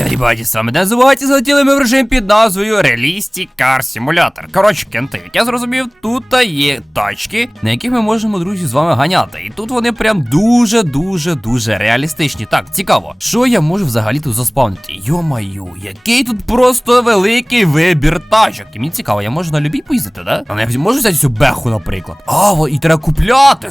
Everybody, з вами називається залетіли ми в режим під назвою Realistic Car Simulator. Коротше, кенти, як я зрозумів, тут є тачки, на яких ми можемо, друзі, з вами ганяти. І тут вони прям дуже, дуже, дуже реалістичні. Так, цікаво, що я можу взагалі тут заспавнити? Йо-маю, який тут просто великий вибір тачок. І мені цікаво, я можу на любій поїздити, да? А я можу взяти цю беху, наприклад. А, і треба купляти.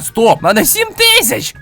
Стоп! Мене 7 тисяч!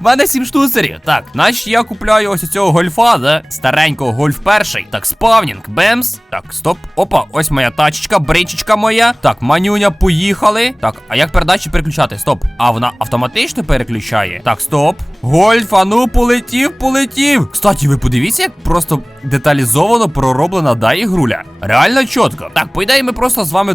У мене 7 штуцерів. Так, значить я купляю ось цього гольфа, да? Старенького гольф перший. Так, спавнінг, бемс. Так, стоп. Опа, ось моя тачечка, бричечка моя. Так, манюня, поїхали. Так, а як передачі переключати? Стоп. А вона автоматично переключає. Так, стоп. Гольф, а ну полетів, полетів. Кстати, ви подивіться, як просто деталізовано пророблена да ігруля. Реально чітко. Так, по ми просто з вами,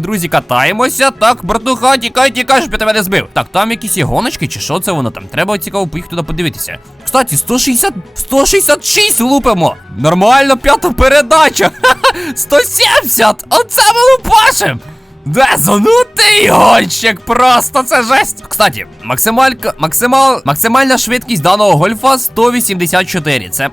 друзі, катаємося. Так, братуха, тікай, тікай, щоб я тебе не збив. Так, там якісь є гоночки, чи що це воно там? Треба цікаво поїхати туди подивитися. Кстати, 160, 166 лупимо. Нормально, п'ята передача. Ха-ха, 170. Оце ми лупашим. Де занутий гонщик, просто це жесть. Кстати, максималька, максимал, максимальна швидкість даного гольфа 184. Це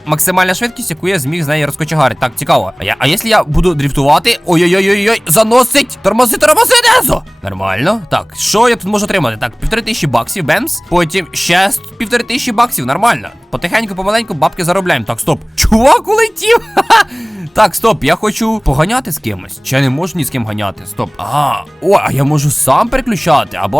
максимальна швидкість, яку я зміг з неї розкочегарити. Так, цікаво. А я, а якщо я буду дрифтувати? Ой-ой-ой-ой, заносить! Тормози, тормози, Дезо! Нормально. Так, що я тут можу отримати? Так, півтори тисячі баксів, бемс. Потім ще півтори тисячі баксів, нормально. Потихеньку, помаленьку бабки заробляємо. Так, стоп. Чувак улетів! Ха-ха! Так, стоп, я хочу поганяти з кимось. Я не можу ні з ким ганяти? Стоп. А, о, а я можу сам переключати або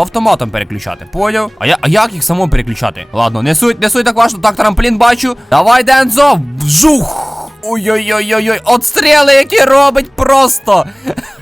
автоматом переключати. Поняв? А я, а як їх самому переключати? Ладно, не суть, не суть так важно. Так, трамплін бачу. Давай, Дензо! Вжух! Ой-ой-ой-ой-ой, отстріли, які робить просто!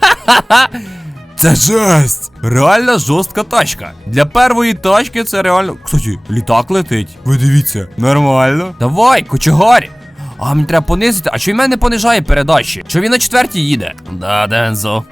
Ха-ха-ха! Це жесть! Реально жорстка тачка. Для першої тачки це реально. Кстати, літак летить. Ви дивіться, нормально. Давай, кочегарі. А мені треба понизити. А чому він мене понижає передачі? Що він на четвертій їде? Да, Дензо.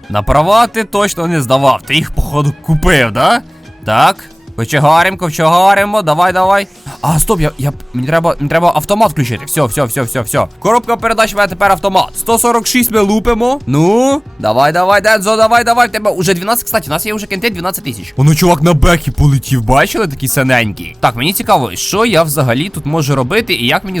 На права ти точно не здавав. Ти їх, походу, купив, да? Так. Кочегаримо, кочегаримо, давай, давай. А, стоп, я, я, мені треба, мені треба автомат включити. Все, все, все, все, все. Коробка передач мене тепер автомат. 146 ми лупимо. Ну, давай, давай, Дензо, давай, давай. Тебе уже 12, кстати, у нас є вже кенти 12 тисяч. Воно чувак на бекі полетів, бачили такий синенький? Так, мені цікаво, що я взагалі тут можу робити і як мені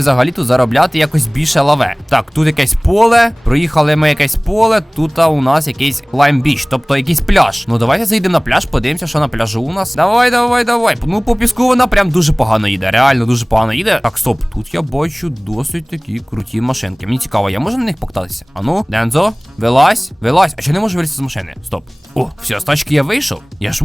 взагалі тут заробляти якось більше лаве. Так, тут якесь поле. Проїхали ми якесь поле. Тут у нас якийсь Beach, тобто якийсь пляж. Ну давайте зайдемо на пляж, подивимося, що на пляжу у нас. Давай, давай, давай. Ну по піску вона прям дуже погано їде. Реально дуже погано їде. Так, стоп, тут я бачу досить такі круті машинки. Мені цікаво, я можу на них покататися? А ну, Дензо, вилазь, вилазь. А ще не можу вилізти з машини. Стоп. О, все, з тачки я вийшов. Я ж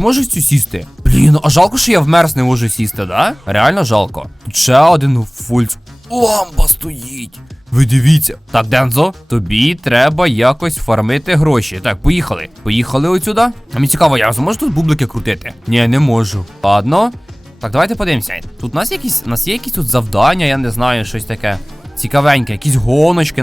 можу цю сісти. Блін, а жалко, що я вмерз не можу сісти, да? Реально жалко. Тут ще один фульц. Лампа стоїть. Ви дивіться. Так, Дензо, тобі треба якось фармити гроші. Так, поїхали. Поїхали отсюди. А мені цікаво, я зможу тут бублики крутити? Ні, не можу. Ладно. Так, давайте подивимося. Тут у нас якісь, у нас є якісь тут завдання, я не знаю, щось таке. Цікавеньке, якісь гоночки,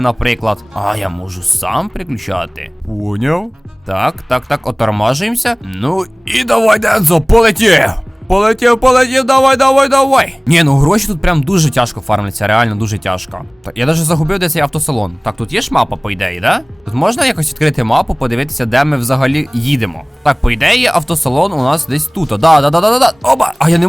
наприклад. А, я можу сам приключати. Поняв? Так, так, так, отормажуємося. Ну і давай, Дензо, полетів! Полетів, полетів, давай, давай, давай. Ні, ну гроші тут прям дуже тяжко фармляться, реально дуже тяжко. Я навіть загубив де цей автосалон. Так, тут є ж мапа, по ідеї, да? Тут можна якось відкрити мапу, подивитися, де ми взагалі їдемо. Так, по ідеї, автосалон у нас десь тут. Да, да, да, да, да, да. Оба! А я не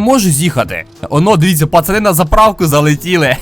можу з'їхати. Оно, дивіться, пацани на заправку залетіли.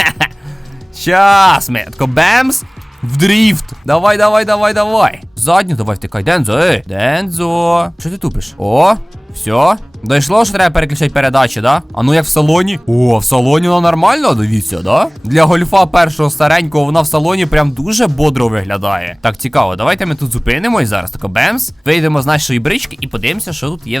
Щас ми. Тако бемс. В дріфт. Давай, давай, давай, давай. Задню давай втикай. Дензо, ей. Дензо. Що ти тупиш? О, все. Дійшло, що треба переключати передачі, да? А ну як в салоні. О, в салоні вона нормально, дивіться, да? Для гольфа першого старенького вона в салоні прям дуже бодро виглядає. Так, цікаво, давайте ми тут зупинимось зараз. Тако бемс. Вийдемо з нашої брички і подивимося, що тут є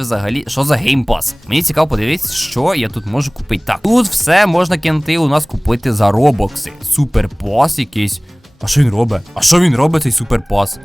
взагалі. Що за геймпас. Мені цікаво подивитися, що я тут можу купити. Так, тут все можна кінти у нас купити за робокси. Суперпас якийсь. А що він робить? А що він робить, цей суперпас?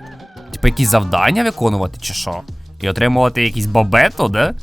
Типа якісь завдання виконувати, чи що? І отримувати якісь бабето, да?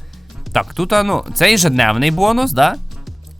Так, тут, ну, це ежедневний бонус, да?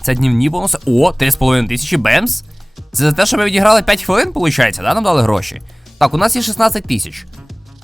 Це днівні бонуси. О, 3,5 тисячі бемс. Це за те, що ми відіграли 5 хвилин, виходить, да? Нам дали гроші. Так, у нас є 16 тисяч.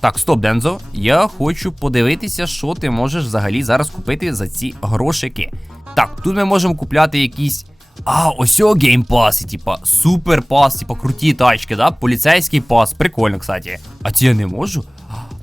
Так, стоп, Дензо. Я хочу подивитися, що ти можеш взагалі зараз купити за ці грошики. Так, тут ми можемо купляти якісь. А, ось геймпаси, типа, супер пас, типа круті тачки, да? Поліцейський пас. Прикольно, кстати. А ці я не можу.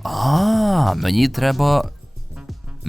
А, мені треба.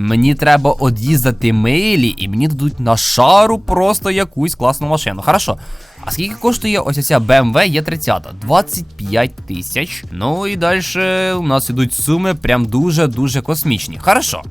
Мені треба од'їздити милі, і мені дадуть на шару просто якусь класну машину. Хорошо. А скільки коштує ось ця BMW E30? 25 тисяч. Ну і далі у нас ідуть суми прям дуже-дуже космічні. Хорошо.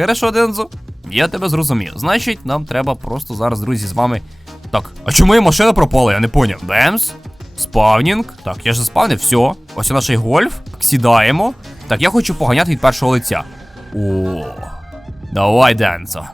Хорошо, Дензо. Я тебе зрозумів. Значить, нам треба просто зараз, друзі, з вами. Так, а чому моя машина пропала? Я не поняв. Бемс. Спавнінг. Так, я ж заспавнив, все. Ось наш гольф. Сідаємо. Так, я хочу поганяти від першого лиця. О. Давай, Дензо.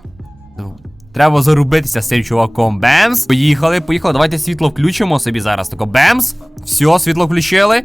Треба зарубитися з цим чуваком. Бемс. Поїхали, поїхали. Давайте світло включимо собі зараз. Тако бемс. Все, світло включили.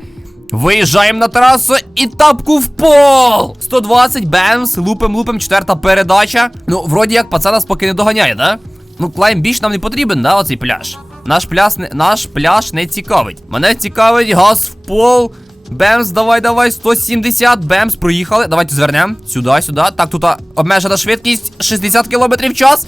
Виїжджаємо на трасу і тапку в пол! 120, бемс, лупим, лупим, четверта передача. Ну, вроді як пацан нас поки не доганяє, да? Ну, клайм більш нам не потрібен, да, оцей пляж. Наш пляж наш пляж не цікавить. Мене цікавить газ в пол. Бемс, давай, давай, 170, бемс, проїхали. Давайте звернемо. Сюди, сюди. Так, тут обмежена швидкість 60 км в час.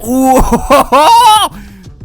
О-хо-хо!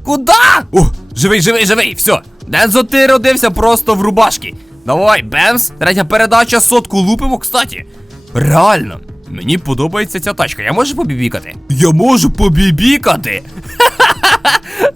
Куда? О, живий, живий, живий, все. Дензо, ти родився просто в рубашки. Давай, бемс, третя передача, сотку лупимо, кстати. Реально, мені подобається ця тачка. Я можу побібікати? Я можу побібікати.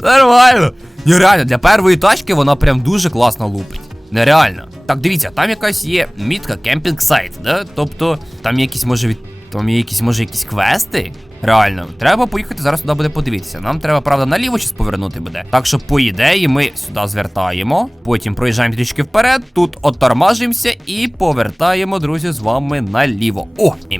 Нормально. Нереально, для першої тачки вона прям дуже класно лупить. Нереально. Так, дивіться, там якась є мітка кемпінг сайт, да? Тобто, там якісь, може, від. Там є якісь, може, якісь квести? Реально, треба поїхати зараз туди буде подивитися. Нам треба, правда, наліво щось повернути буде. Так що, по ідеї, ми сюди звертаємо, потім проїжджаємо трішки вперед, тут оттормажимося і повертаємо, друзі, з вами наліво. О, і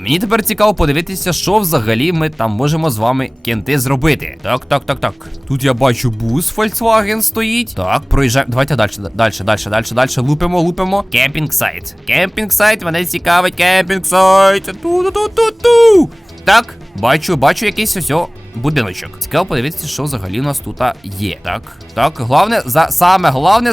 мені тепер цікаво подивитися, що взагалі ми там можемо з вами кенти зробити. Так, так, так, так. Тут я бачу бус Volkswagen стоїть. Так, проїжджаємо. Давайте далі, далі, далі, далі, далі. Лупимо, лупимо. Кемпінг сайт. Кемпінг сайт, мене цікавить кемпінг сайт. Ту-ту-ту-ту-ту. Так, бачу, бачу якийсь ось будиночок. Цікаво подивитися, що взагалі у нас тут є. Так, так, головне, за саме головне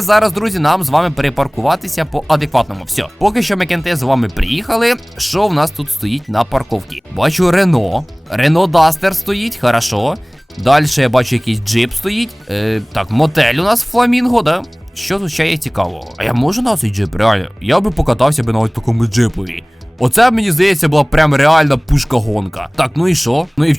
зараз, друзі, нам з вами перепаркуватися по адекватному. Все, поки що ми кенте з вами приїхали. Що в нас тут стоїть на парковці? Бачу Рено. Рено Дастер стоїть, хорошо. Далі я бачу якийсь джип стоїть. Е, так, мотель у нас фламінго, да? Що тут ще є цікавого? А я можу на цей джип, реально? Я би покатався би на ось такому джипові. Оце, мені здається, була прям реальна пушка-гонка. Так, ну і що? Ну і в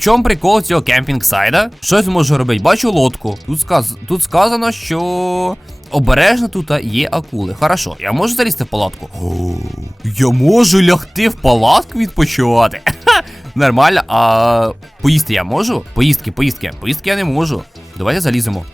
чому прикол цього кемпінг сайда? Що я зможу робити? Бачу лодку. Тут сказ... тут сказано, що. Обережно тут є акули. Хорошо, я можу залізти в палатку? О, я можу лягти в палатку відпочивати. Нормально, а поїсти я можу? Поїздки, поїздки. Поїздки я не можу. Давайте заліземо.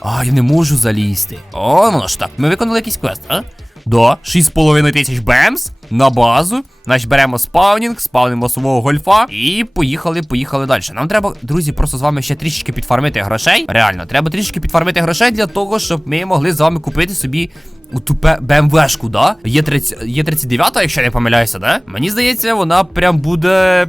А, я не можу залізти. О, воно ж так. Ми виконали якийсь квест, а? Да, 6,5 тисяч бемс на базу. Значить, беремо спаунінг, спавнимо свого гольфа і поїхали, поїхали далі. Нам треба, друзі, просто з вами ще трішечки підфармити грошей. Реально, треба трішечки підфармити грошей для того, щоб ми могли з вами купити собі У ту БМВшку, да? Є 30, є 39, якщо я не помиляюся, да? Мені здається, вона прям буде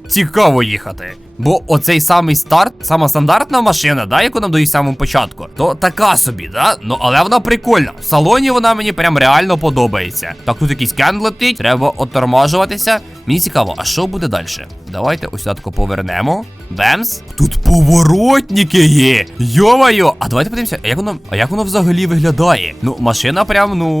цікаво їхати. Бо оцей самий старт, сама стандартна машина, да, яку нам дають самому початку, то така собі, да? Ну але вона прикольна. В салоні вона мені прям реально подобається. Так, тут якийсь кен летить, треба оттормажуватися. Мені цікаво, а що буде далі? Давайте ось сюди повернемо. Бемс. Тут поворотники є. Йо-моє! А давайте подивимося, а як воно, а як воно взагалі виглядає? Ну, машина прям, ну,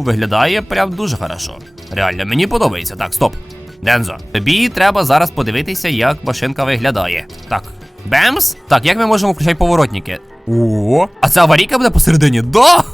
виглядає прям дуже хорошо. Реально, мені подобається. Так, стоп. Дензо, тобі треба зараз подивитися, як машинка виглядає. Так, бемс. Так, як ми можемо включати поворотники? О, а це аварійка буде посередині? Да!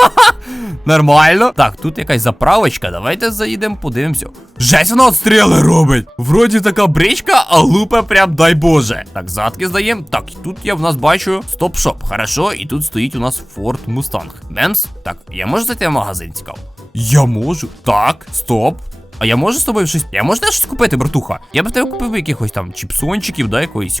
Нормально. Так, тут якась заправочка. Давайте заїдемо, подивимося. Жесть вона стріли робить. Вроді така бричка, а лупа прям дай Боже. Так, задки здаємо. Так, тут я в нас бачу стоп-шоп. Хорошо, і тут стоїть у нас Ford Mustang. Бемс. Так, я можу зайти в магазин, цікаво? Я можу. Так, стоп. А я можу з тобою щось. Я можу щось купити, братуха? Я б тебе купив якихось там чіпсончиків, да, якоїсь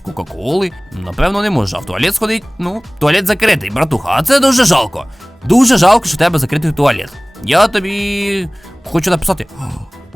Кока-Коли. Напевно, не можу. А в туалет сходить, ну, туалет закритий, братуха. А це дуже жалко. Дуже жалко, що тебе закритий туалет. Я тобі хочу написати.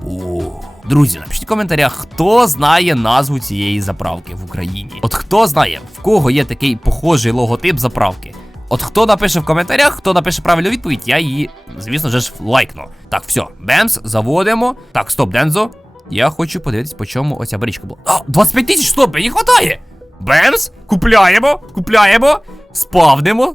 Друзі, напишіть в коментарях, хто знає назву цієї заправки в Україні. От хто знає, в кого є такий похожий логотип заправки. От хто напише в коментарях, хто напише правильну відповідь, я її, звісно ж, лайкну. Так, все, Бемс, заводимо. Так, стоп, Дензо. Я хочу подивитись, по чому оця бричка була. А, 25 тисяч, стоп, мені хватає. Бемс, купляємо, купляємо, спавнимо.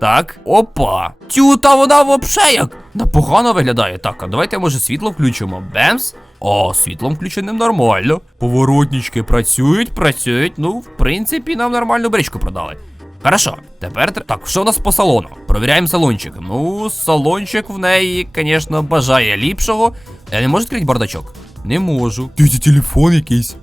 Так, опа. Тю, та вона вообще як. Непогано виглядає. Так, а давайте, може, світло включимо. Бемс. О, світлом включеним нормально. Поворотнички працюють, працюють. Ну, в принципі, нам нормальну бричку продали. Хорошо, тепер так, що у нас по салону? Провіряємо салончик. Ну, салончик в неї, звісно, бажає ліпшого. Я не можу відкрити бардачок? Не можу. Ти телефон якийсь.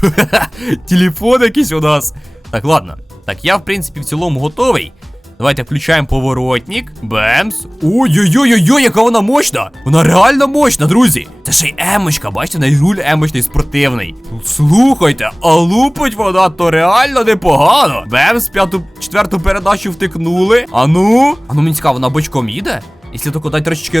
телефон якийсь у нас. Так, ладно. Так, я, в принципі, в цілому готовий. Давайте включаємо поворотник. Бемс. Ой-ой-ой-ой, яка вона мощна! Вона реально мощна, друзі! Це ще й емочка, бачите, в неї руль емочний спортивний. Слухайте, а лупить вона то реально непогано. Бемс, п'яту, четверту передачу втикнули. А ну? А ну мені цікаво, вона бочком їде? Якщо тільки дати трошечки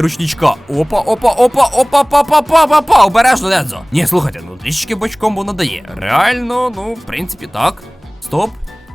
ручничка. Опа, опа, опа, опа, па, па, па, па, па, обережно, Дензо. Ні, слухайте, ну трішечки бочком вона дає. Реально, ну, в принципі, так. Стоп.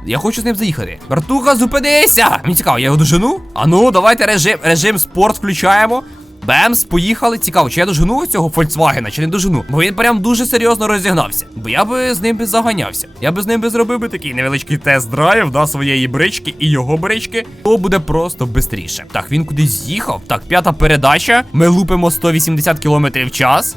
Я хочу з ним заїхати. Братуха, зупинися! Мені цікаво, я його дожену? А ну, давайте режим, режим спорт включаємо. Бемс, поїхали. Цікаво, чи я дожену цього Фольксвагена, чи не дожену. Бо він прям дуже серйозно розігнався. Бо я би з ним би заганявся. Я би з ним би зробив би такий невеличкий тест-драйв да, своєї брички і його брички. То буде просто швидше. Так, він кудись з'їхав. Так, п'ята передача. Ми лупимо 180 км в час.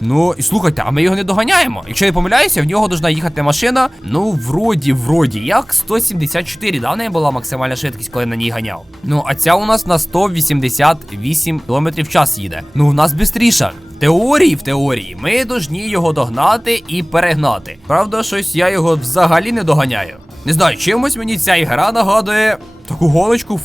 Ну, і слухайте, а ми його не доганяємо. Якщо не помиляюся, в нього должна їхати машина. Ну, вроді, вроді, як 174, да, в неї була максимальна швидкість, коли на ній ганяв. Ну, а ця у нас на 188 км в час їде. Ну, в нас швидше. В теорії, в теорії, ми дожні його догнати і перегнати. Правда, щось я його взагалі не доганяю. Не знаю, чимось мені ця ігра нагадує таку гоночку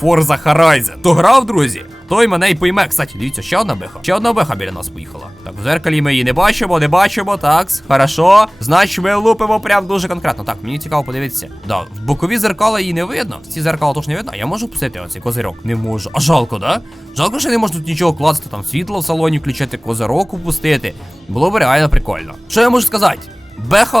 Forza Horizon. То грав, друзі? Той мене й пойме. Кстати, дивіться, ще одна беха. Ще одна беха біля нас поїхала. Так, в зеркалі ми її не бачимо, не бачимо. Так, хорошо. Значить, ми лупимо прям дуже конкретно. Так, мені цікаво подивитися. Да, в бокові зеркала її не видно. Ці зеркала тож не видно. Я можу пустити оцей козирьок? Не можу. А жалко, да? Жалко, що не можна тут нічого класти, там світло в салоні включити, козирок упустити. Було б реально прикольно. Що я можу сказати? Беха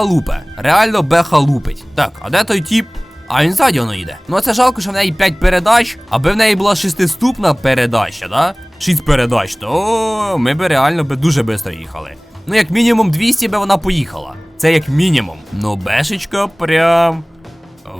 лупе. Реально беха лупить. Так, а де той тіп? А він ззаді воно йде. Ну це жалко, що в неї 5 передач, аби в неї була шестиступна передача, да? 6 передач, то ми би реально би дуже швидко їхали. Ну, як мінімум 200 би вона поїхала. Це як мінімум. Ну, бешечка прям.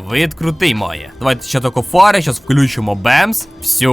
Вид крутий має. Давайте ще тако фари, зараз включимо бемс. Все.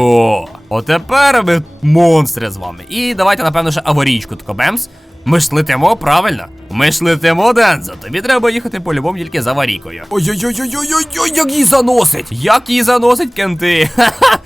Отепер ми монстри з вами. І давайте, напевно, ще аварійку тако бемс. Ми ж летимо, правильно? Ми ж летимо, Дензо. Тобі треба їхати по-любому тільки за аварійкою. Ой-ой-ой-ой-ой-ой, як її заносить! Як її заносить, кенти? Ха-ха!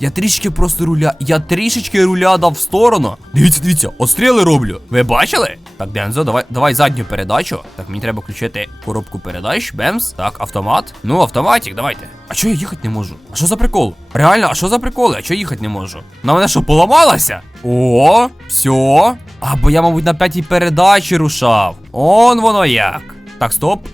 Я трішки просто руля. Я трішечки руля дав в сторону. Дивіться, дивіться, отстріли роблю. Ви бачили? Так, Дензо, давай, давай задню передачу. Так, мені треба включити коробку передач. Бемс. Так, автомат. Ну, автоматик, давайте. А чого я їхати не можу? А що за прикол? Реально, а що за приколи? А чого їхати не можу? На мене що, поламалася? О, все. А, бо я, мабуть, на п'ятій передачі рушав. Он воно як. Так, стоп.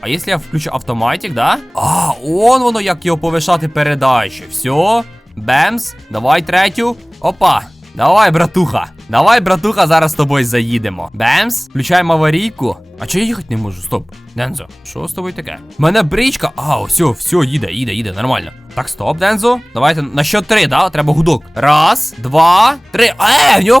А якщо я включу автоматик, да? А, он воно як його повишати передачі. Все. Бемс. Давай третю. Опа. Давай, братуха. Давай, братуха, зараз з тобою заїдемо. Бемс. Включаємо аварійку. А чого я їхати не можу? Стоп. Дензо, що з тобою таке? У мене бричка. А, все, все, їде, їде, їде, нормально. Так, стоп, Дензо. Давайте на що три, да? Треба гудок. Раз, два, три. Е, в нього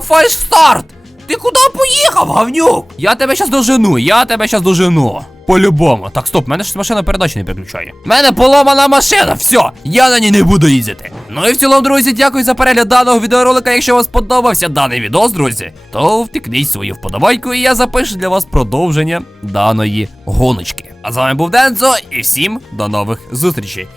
фальш старт. Ти куди поїхав, гавнюк? Я тебе щас дожену, я тебе щас дожену. По-любому. Так, стоп, мене ж машина передачі не переключає. Мене поломана машина, все, я на ній не буду їздити. Ну і в цілому, друзі, дякую за перегляд даного відеоролика. Якщо вам сподобався даний відос, друзі, то втикніть свою вподобайку, і я запишу для вас продовження даної гоночки. А з вами був Дензо, і всім до нових зустрічей.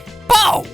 Пау!